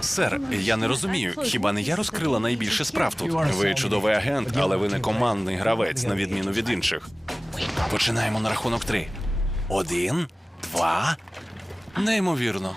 Сер, я не розумію. Хіба не я розкрила найбільше справ тут? Ви чудовий агент, але ви не командний гравець, на відміну від інших. Починаємо на рахунок три. Один, два. Неймовірно.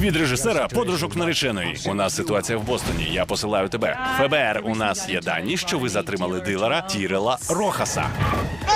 Від режисера подружок нареченої. У нас ситуація в Бостоні. Я посилаю тебе. ФБР, у нас є дані, що ви затримали дилера Тірела Рохаса.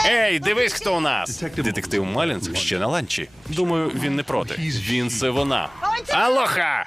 Ей, дивись, хто у нас! Детектив Малінс ще на ланчі. Думаю, він не проти. Він це вона. Алоха!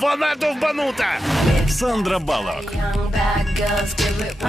Вона довбанута! Сандра Балок.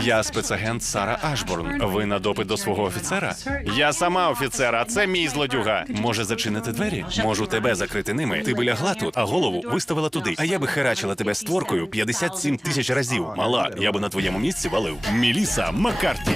Я спецагент Сара Ашборн. Ви на допит до свого офіцера? Я сама офіцер, а це мій злодюга. Може, зачинити двері? Можу тебе закрити ними. Ти би лягла тут, а голову виставила туди. А я би херачила тебе створкою 57 тисяч разів. Мала, я би на твоєму місці валив. Міліса Маккарті.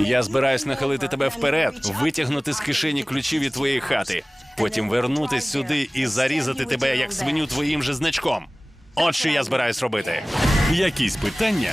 Я збираюсь нахилити тебе вперед, витягнути з кишені ключі від твоєї хати, потім вернутись сюди і зарізати тебе як свиню твоїм же значком. От що я збираюсь робити. Якісь питання?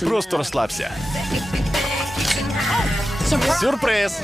Просто розслабся. Сюрприз!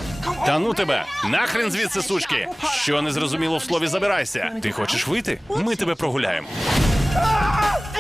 Та ну тебе! Нахрен звідси, сучки! Що не зрозуміло в слові забирайся? Ти хочеш вийти? Ми тебе прогуляємо.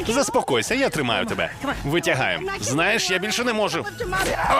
Заспокойся, я тримаю тебе. Витягаємо. Знаєш, я більше не можу.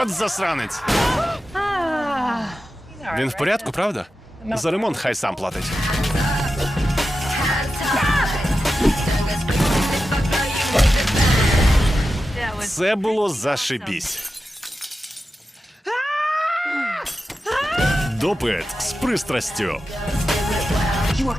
От засранець. Він в порядку, правда? За ремонт хай сам платить. Це було зашибісь. Допит з пристрастю.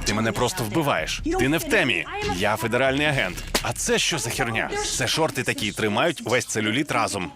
Ти мене просто вбиваєш. Ти не в темі. Я федеральний агент. А це що за херня? Це шорти такі тримають весь целюліт разом.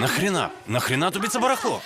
Нахріна? Нахріна тобі це барахло?